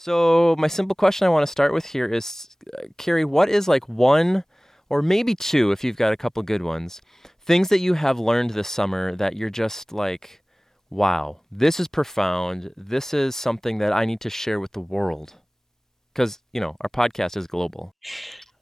So, my simple question I want to start with here is uh, Carrie, what is like one or maybe two, if you've got a couple good ones, things that you have learned this summer that you're just like, wow, this is profound. This is something that I need to share with the world. Because, you know, our podcast is global.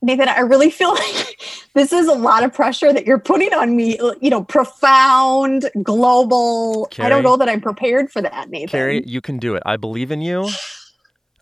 Nathan, I really feel like this is a lot of pressure that you're putting on me. You know, profound, global. Carrie, I don't know that I'm prepared for that, Nathan. Carrie, you can do it. I believe in you.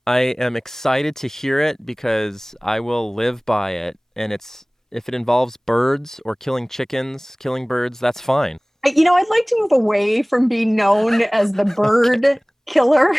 I am excited to hear it because I will live by it. And it's if it involves birds or killing chickens, killing birds, that's fine. I, you know, I'd like to move away from being known as the bird killer.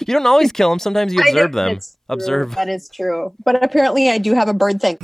You don't always kill them. Sometimes you observe them. true. Observe. That is true. But apparently, I do have a bird thing.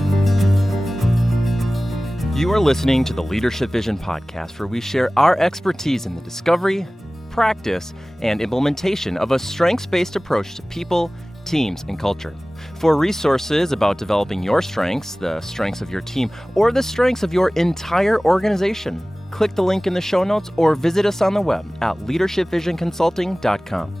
You are listening to the Leadership Vision podcast, where we share our expertise in the discovery, practice, and implementation of a strengths based approach to people, teams, and culture. For resources about developing your strengths, the strengths of your team, or the strengths of your entire organization, click the link in the show notes or visit us on the web at leadershipvisionconsulting.com.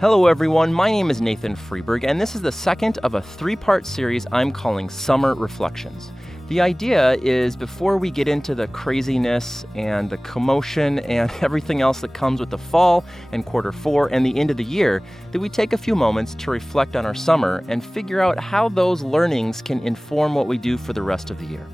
Hello, everyone. My name is Nathan Freeburg, and this is the second of a three part series I'm calling Summer Reflections. The idea is before we get into the craziness and the commotion and everything else that comes with the fall and quarter four and the end of the year, that we take a few moments to reflect on our summer and figure out how those learnings can inform what we do for the rest of the year.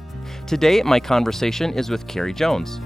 Today, my conversation is with Carrie Jones.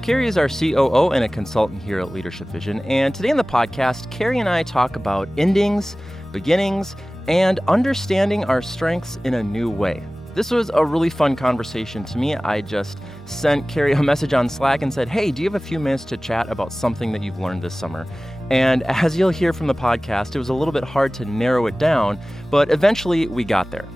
Carrie is our COO and a consultant here at Leadership Vision. And today in the podcast, Carrie and I talk about endings, beginnings, and understanding our strengths in a new way. This was a really fun conversation to me. I just sent Carrie a message on Slack and said, Hey, do you have a few minutes to chat about something that you've learned this summer? And as you'll hear from the podcast, it was a little bit hard to narrow it down, but eventually we got there.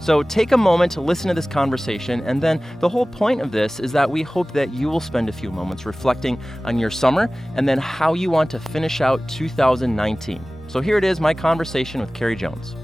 So take a moment to listen to this conversation, and then the whole point of this is that we hope that you will spend a few moments reflecting on your summer and then how you want to finish out 2019. So here it is my conversation with Carrie Jones.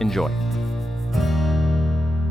Enjoy.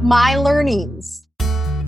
My learnings.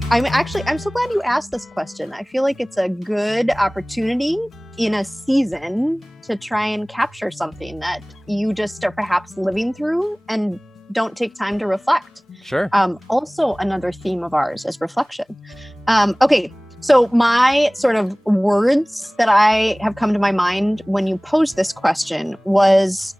I'm actually, I'm so glad you asked this question. I feel like it's a good opportunity in a season to try and capture something that you just are perhaps living through and don't take time to reflect. Sure. Um, also, another theme of ours is reflection. Um, okay, so my sort of words that I have come to my mind when you posed this question was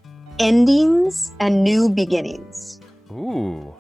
endings and new beginnings. Ooh,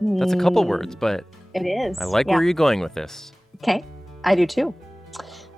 that's a couple Hmm, words, but It is. I like Yeah. where you're going with this. Okay, I do too.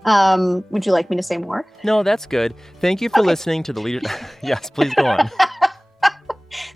Um, would you like me to say more? No, that's good. Thank you for Okay. listening to the leader. yes, please go on.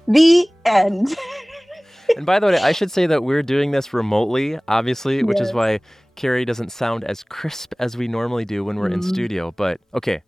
The end. and by the way, I should say that we're doing this remotely, obviously, which is why Carrie doesn't sound as crisp as we normally do when we're in Mhm. studio. But okay,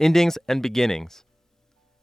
endings and beginnings.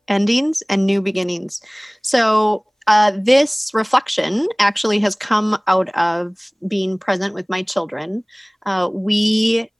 endings and new beginnings. So, uh, this reflection actually has come out of being present with my children. Uh, we,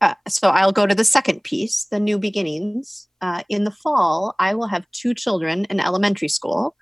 uh, so I'll go to the second piece, the new beginnings. Uh, in the fall, I will have two children in elementary school.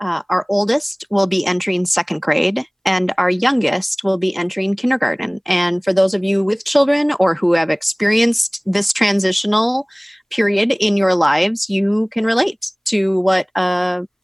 Uh, our oldest will be entering second grade, and our youngest will be entering kindergarten. And for those of you with children or who have experienced this transitional period in your lives, you can relate to what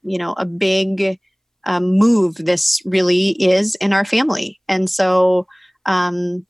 you know a big um, move this really is in our family. And so, um,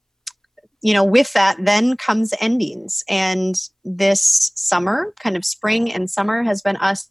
you know, with that, then comes endings. And this summer, kind of spring and summer, has been us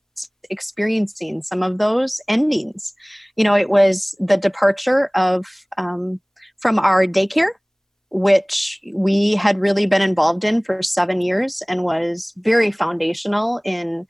experiencing some of those endings. You know, it was the departure of um, from our daycare which we had really been involved in for seven years and was very foundational in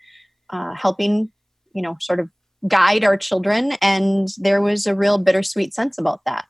uh, helping, you know, sort of guide our children. And there was a real bittersweet sense about that.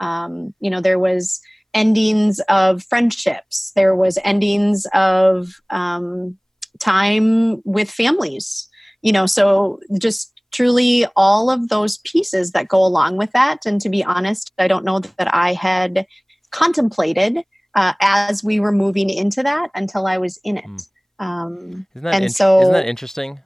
Um, you know, there was endings of friendships, there was endings of um, time with families. You know, so just truly all of those pieces that go along with that. And to be honest, I don't know that I had contemplated uh, as we were moving into that until I was in it. Mm. Um, And int- so- isn't that interesting?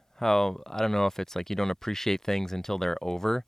How I don't know if it's like you don't appreciate things until they're over,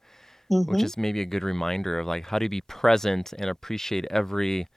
which mhm. is maybe a good reminder of like how to be present and appreciate every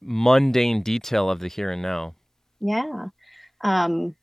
mundane detail of the here and now. Yeah. Um,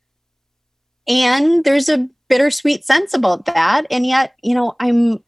and there's a bittersweet sense about that. And yet, you know, I'm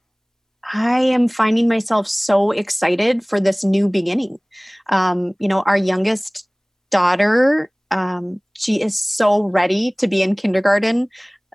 I am finding myself so excited for this new beginning. Um, you know, our youngest daughter, um, she is so ready to be in kindergarten.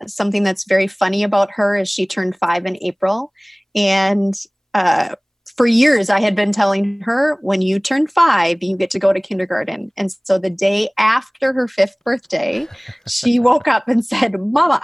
Something that's very funny about her is she turned five in April. And uh, for years, I had been telling her, when you turn five, you get to go to kindergarten. And so the day after her fifth birthday, she woke up and said, Mama,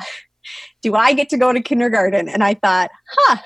do I get to go to kindergarten? And I thought, huh,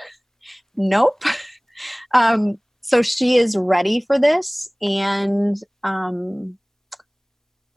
nope. um, so she is ready for this. And, um,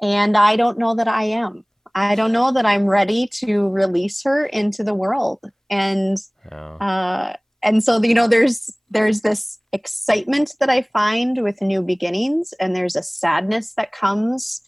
and I don't know that I am. I don't know that I'm ready to release her into the world. And, uh, and so you know there's there's this excitement that i find with new beginnings and there's a sadness that comes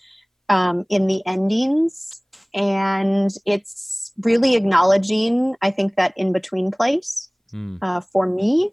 um, in the endings and it's really acknowledging i think that in between place mm. uh, for me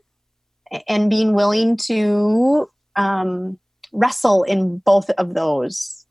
and being willing to um, wrestle in both of those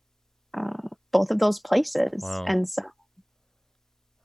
uh, both of those places wow. and so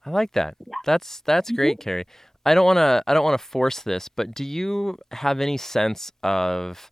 i like that yeah. that's that's great mm-hmm. carrie I don't want to I don't want to force this, but do you have any sense of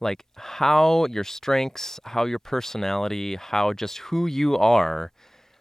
like how your strengths, how your personality, how just who you are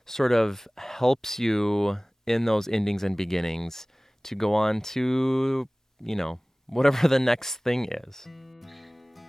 sort of helps you in those endings and beginnings to go on to, you know, whatever the next thing is?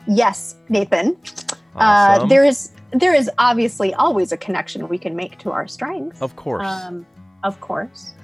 Yes, Nathan. Uh, awesome. Uh, there is there is obviously always a connection we can make to our strengths. Of course. Um, of course.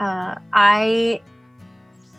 Uh, I,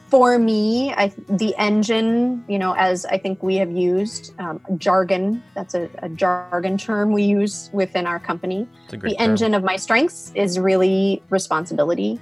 for me, I, the engine, you know, as I think we have used um, jargon, that's a, a, jargon term we use within our company. the term. engine of my strengths is really responsibility.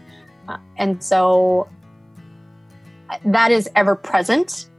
Uh, and so uh, that is ever present,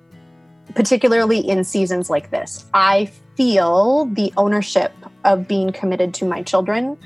particularly in seasons like this. I feel the ownership of being committed to my children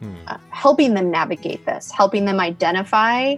hmm. uh, helping them navigate this, helping them identify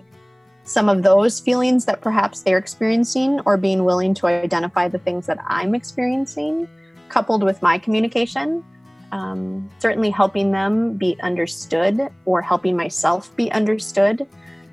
some of those feelings that perhaps they're experiencing, or being willing to identify the things that I'm experiencing, coupled with my communication. Um, certainly helping them be understood or helping myself be understood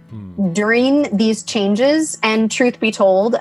hmm. during these changes. And truth be told,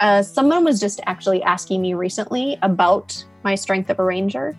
uh, someone was just actually asking me recently about my strength of Arranger.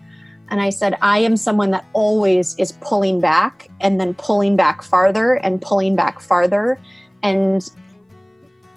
And I said, I am someone that always is pulling back and then pulling back farther and pulling back farther and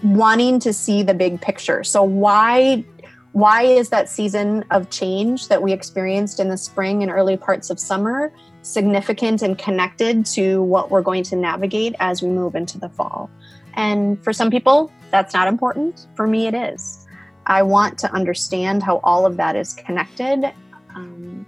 wanting to see the big picture. So why why is that season of change that we experienced in the spring and early parts of summer significant and connected to what we're going to navigate as we move into the fall? And for some people, that's not important. For me, it is. I want to understand how all of that is connected um,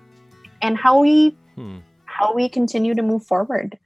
and how we hmm. how we continue to move forward.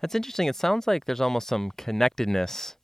That's interesting. It sounds like there's almost some connectedness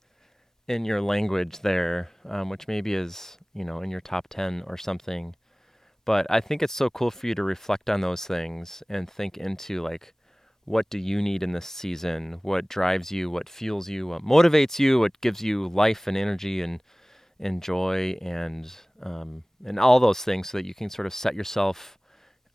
in your language there, um, which maybe is you know in your top ten or something. But I think it's so cool for you to reflect on those things and think into like what do you need in this season? What drives you? What fuels you? What motivates you? What gives you life and energy and and joy and um, and all those things so that you can sort of set yourself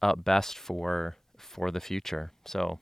up best for for the future. So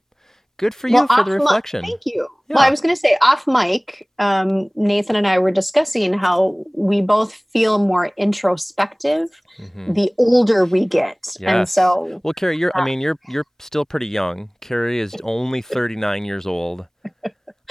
good for you well, for the reflection. thank you. Yeah. Well, I was going to say off mic, um, Nathan and I were discussing how we both feel more introspective mm-hmm. the older we get, yes. and so. Well, Carrie, you're. Uh, I mean, you're you're still pretty young. Carrie is only 39 years old.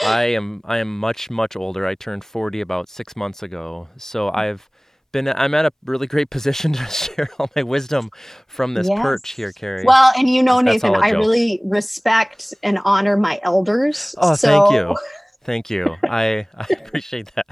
I am. I am much much older. I turned 40 about six months ago. So I've been I'm at a really great position to share all my wisdom from this yes. perch here, Carrie. Well, and you know, Nathan, I really respect and honor my elders. Oh, so... thank you. Thank you. I, I appreciate that.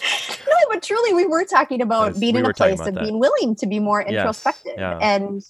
no, but truly, we were talking about being we in a place of that. being willing to be more introspective yes. yeah. and,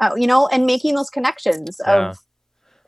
uh, you know, and making those connections yeah. of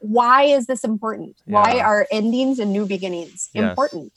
why is this important? Yeah. Why are endings and new beginnings important?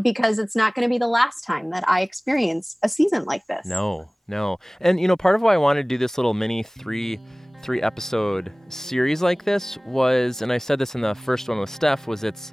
Because it's not going to be the last time that I experience a season like this. No, no. And you know, part of why I wanted to do this little mini three three episode series like this was and I said this in the first one with Steph was it's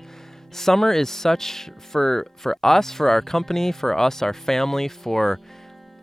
summer is such for for us, for our company, for us, our family, for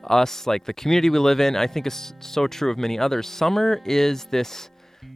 us, like the community we live in, I think is so true of many others. Summer is this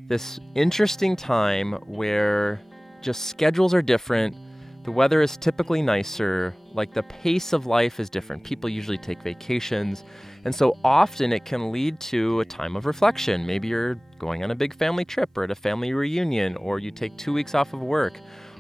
this interesting time where just schedules are different. The weather is typically nicer, like the pace of life is different. People usually take vacations. And so often it can lead to a time of reflection. Maybe you're going on a big family trip or at a family reunion, or you take two weeks off of work,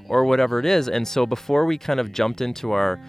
or whatever it is. And so before we kind of jumped into our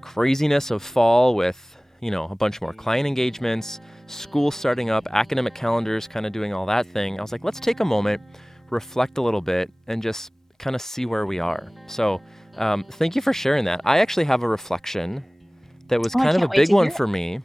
craziness of fall with, you know, a bunch more client engagements, school starting up, academic calendars kind of doing all that thing, I was like, let's take a moment, reflect a little bit, and just kind of see where we are. So um, thank you for sharing that. I actually have a reflection that was Oh, kind of a big one for me.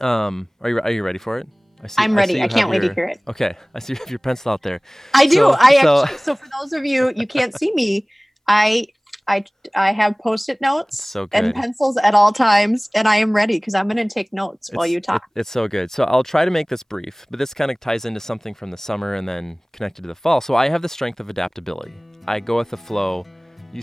Um, are you are you ready for it? I see, I'm I ready. see I can't wait to hear it. Okay, I see you have your pencil out there. I do. So- I so- actually. So for those of you you can't see me, I I I have post-it notes So and pencils at all times, and I am ready because I'm going to take notes while you talk. it- it's so good. So I'll try to make this brief, but this kind of ties into something from the summer and then connected to the fall. So I have the strength of adaptability. I go with the flow. You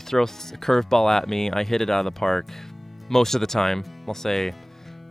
throw a curveball at me, I hit it out of the park most of the time. I'll say,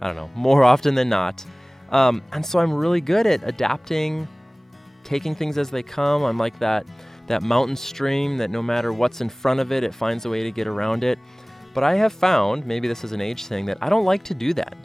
I don't know, more often than not. Um, and so I'm really good at adapting, taking things as they come. I'm like that that mountain stream that no matter what's in front of it, it finds a way to get around it. But I have found, maybe this is an age thing, that I don't like to do that.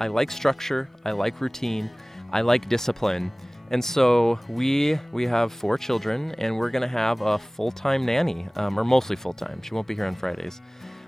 I like structure, I like routine, I like discipline. And so we we have four children, and we're gonna have a full-time nanny, um, or mostly full-time. She won't be here on Fridays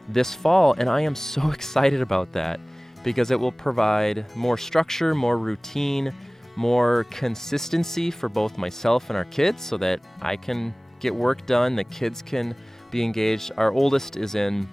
this fall, and I am so excited about that because it will provide more structure, more routine, more consistency for both myself and our kids, so that I can get work done, the kids can be engaged. Our oldest is in,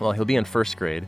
well, he'll be in first grade,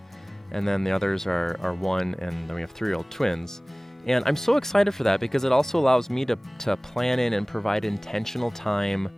and then the others are are one, and then we have three-year-old twins. And I'm so excited for that because it also allows me to, to plan in and provide intentional time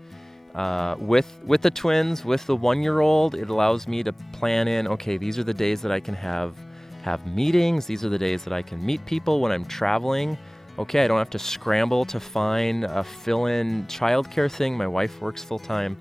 uh, with with the twins, with the one-year-old. It allows me to plan in. Okay, these are the days that I can have have meetings. These are the days that I can meet people when I'm traveling. Okay, I don't have to scramble to find a fill-in childcare thing. My wife works full time,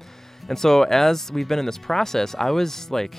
and so as we've been in this process, I was like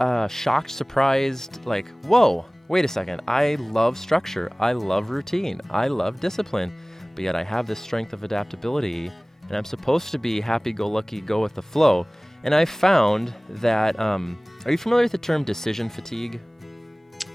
uh, shocked, surprised, like, whoa, wait a second. I love structure. I love routine. I love discipline. But yet I have this strength of adaptability and I'm supposed to be happy go lucky, go with the flow. And I found that, um, are you familiar with the term decision fatigue?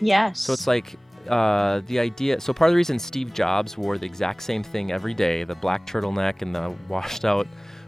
yes. So it's like uh, the idea. So part of the reason Steve Jobs wore the exact same thing every day, the black turtleneck and the washed out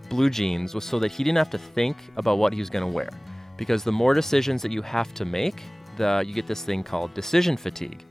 blue jeans, was so that he didn't have to think about what he was going to wear. Because the more decisions that you have to make, the you get this thing called decision fatigue.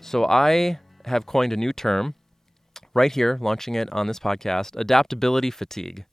So I have coined a new term right here, launching it on this podcast, adaptability fatigue.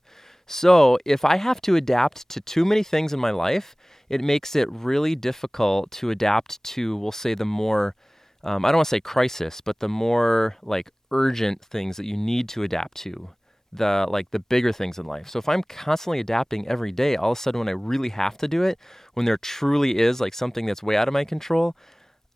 So, if I have to adapt to too many things in my life, it makes it really difficult to adapt to, we'll say, the more, um, I don't want to say crisis, but the more like urgent things that you need to adapt to, the like the bigger things in life. So, if I'm constantly adapting every day, all of a sudden when I really have to do it, when there truly is like something that's way out of my control,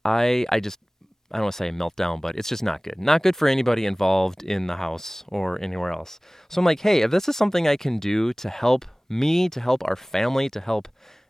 I I just I don't want to say meltdown, but it's just not good. Not good for anybody involved in the house or anywhere else. So I'm like, hey, if this is something I can do to help me, to help our family, to help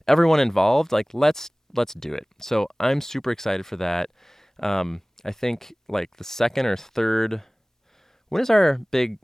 everyone involved, like let's let's do it. So I'm super excited for that. Um, I think like the second or third. When is our big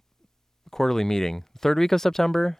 quarterly meeting? Third week of September.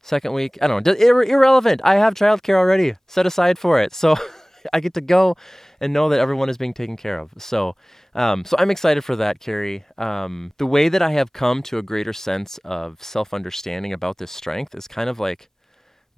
Second week, I don't know. Ir- irrelevant. I have childcare already set aside for it, so I get to go and know that everyone is being taken care of. So, um, so I'm excited for that, Carrie. Um, the way that I have come to a greater sense of self-understanding about this strength is kind of like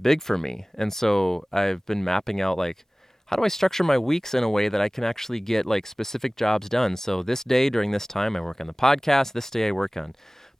big for me, and so I've been mapping out like how do I structure my weeks in a way that I can actually get like specific jobs done. So this day during this time I work on the podcast. This day I work on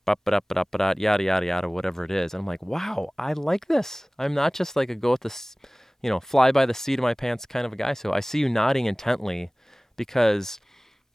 yada yada yada whatever it is. And I'm like, wow, I like this. I'm not just like a go with this you know, fly by the seat of my pants kind of a guy. So I see you nodding intently because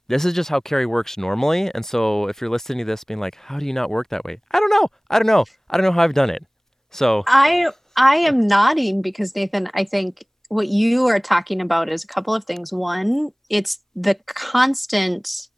this is just how Carrie works normally. And so if you're listening to this being like, how do you not work that way? I don't know. I don't know. I don't know how I've done it. So I I am nodding because Nathan, I think what you are talking about is a couple of things. One, it's the constant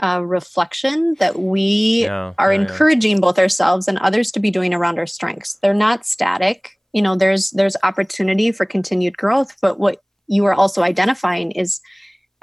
uh, reflection that we yeah, are yeah, yeah. encouraging both ourselves and others to be doing around our strengths. They're not static. You know, there's there's opportunity for continued growth, but what you are also identifying is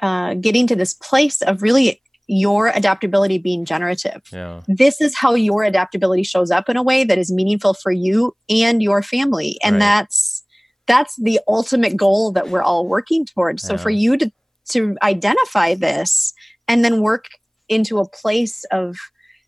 uh, getting to this place of really your adaptability being generative. Yeah. This is how your adaptability shows up in a way that is meaningful for you and your family. And Right. that's that's the ultimate goal that we're all working towards. So Yeah. for you to to identify this and then work into a place of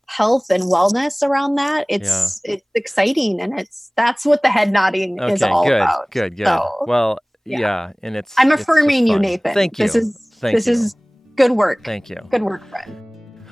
health and wellness around that, it's it's exciting and it's that's what the head nodding is all good, about. good, good. So, well, yeah. yeah. and it's I'm it's affirming you. Nathan. Thank you. This is Thank this you. is good work. Thank you. Good work, friend.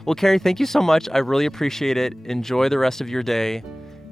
Well, Carrie, thank you so much. I really appreciate it. Enjoy the rest of your day,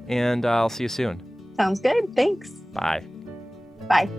and I'll see you soon. Sounds good. Thanks. Bye. Bye.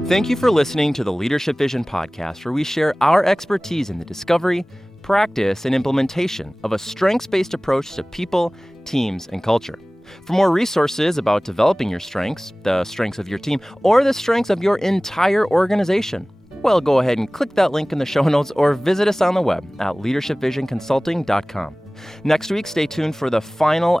Thank you for listening to the Leadership Vision podcast, where we share our expertise in the discovery, practice, and implementation of a strengths based approach to people, teams, and culture. For more resources about developing your strengths, the strengths of your team, or the strengths of your entire organization, well, go ahead and click that link in the show notes or visit us on the web at leadershipvisionconsulting.com. Next week, stay tuned for the final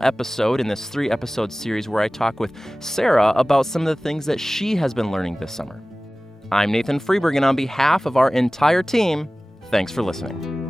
episode in this three episode series where I talk with Sarah about some of the things that she has been learning this summer. I'm Nathan Freeburg, and on behalf of our entire team, thanks for listening.